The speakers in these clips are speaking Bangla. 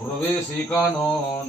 প্রবেশী কানন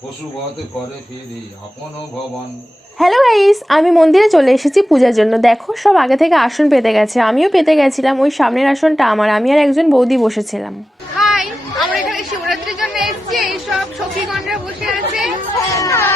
পশুবধ করে ফিরি আপন ভবন হ্যালো গাইস আমি মন্দিরে চলে এসেছি পূজার জন্য দেখো সব আগে থেকে আসন পেতে গেছে আমিও পেতে গেছিলাম ওই সামনের আসনটা আমার আমি আর একজন বৌদি বসেছিলাম হাই আমরা এখানে শিবরাত্রির জন্য এসেছি এই সব সখীগণরা বসে আছে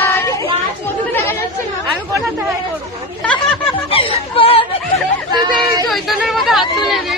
আর আমি কোথাতে হাই করবো তুই তো এই চৈতন্যের মধ্যে হাত তুলে দে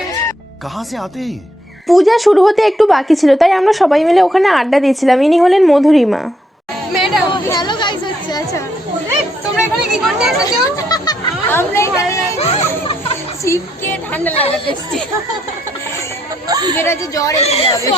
कहाँ से आते हैं ये? পূজা শুরু হতে একটু বাকি ছিল তাই আমরা সবাই মিলে ওখানে আড্ডা দিয়েছিলাম। ইনি হলেন মধুরিমা। ম্যাডাম হ্যালো গাইস হচ্ছে আচ্ছা। তোমরা এখানে কি করতে এসেছ? আমরা এখানে শিবকে ঠান্ডা লাগাতে এসেছি। শিবের আছে জ্বর এসে যাবে।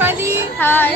পালি হাই।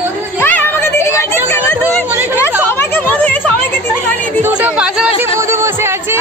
এই আমাকে দিদি গানি কেন তুই হ্যাঁ, সবাইকে মধু সবাইকে দিদি গানি দিদি দুটো পাশাপাশি মধু বসে আছে।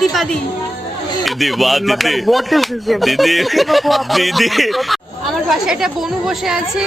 দিদি বা দিদি। দিদি দিদি। আমার পাশে একটা বনু বসে আছে।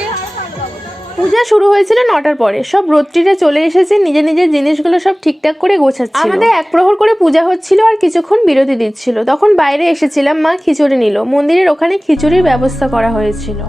পূজা শুরু হয়েছিল নটার পরে। সব রোদ্রিটা চলে এসেছে নিজে নিজের জিনিসগুলো সব ঠিকঠাক করে গোছাচ্ছে আমাদের এক প্রহর করে পূজা হচ্ছিল আর কিছুক্ষণ বিরতি দিচ্ছিল। তখন বাইরে এসেছিলাম মা খিচুড়ি নিল। মন্দিরের ওখানে খিচুড়ির ব্যবস্থা করা হয়েছিল।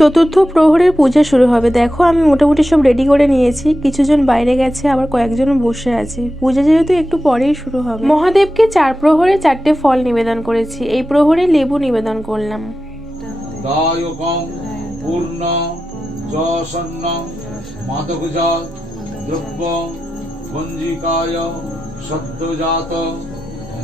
চতুর্থ প্রহরের পূজা শুরু হবে। দেখো, আমি মোটামুটি সব রেডি করে নিয়েছি। কিছুজন বাইরে গেছে, আবার কয়েকজন বসে আছে। পূজা যেহেতু একটু পরেই শুরু হবে। মহাদেবকে চার প্রহরে চারটে ফল নিবেদন করেছি। এই প্রহরে লেবু নিবেদন করলাম।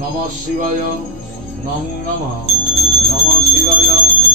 নম শিবায়, নমো নম নম শিবায়।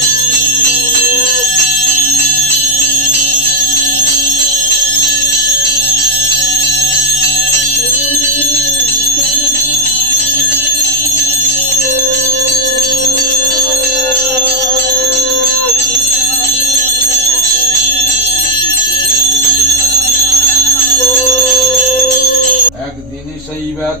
ব্যাগ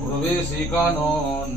প্রবেশী কানন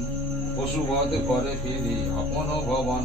পশুবধ করে ফিরি আপন ভবন।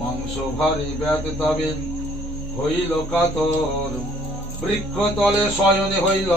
মাংস ভারী ব্যাগ তবে হইল কাতর। বৃক্ষ তলে শয়নে হইল,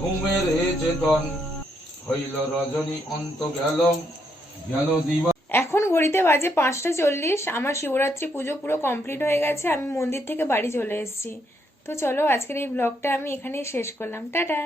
ঘুমের চেতন। হইল রজনী অন্ত গেল গেল দিবা। এখন ঘড়িতে বাজে পাঁচটা চল্লিশ, আমার শিবরাত্রি পুজো পুরো কমপ্লিট হয়ে গেছে, আমি মন্দির থেকে বাড়ি চলে এসেছি। তো চলো আজকের এই ব্লগটা আমি এখানেই শেষ করলাম। টাটা!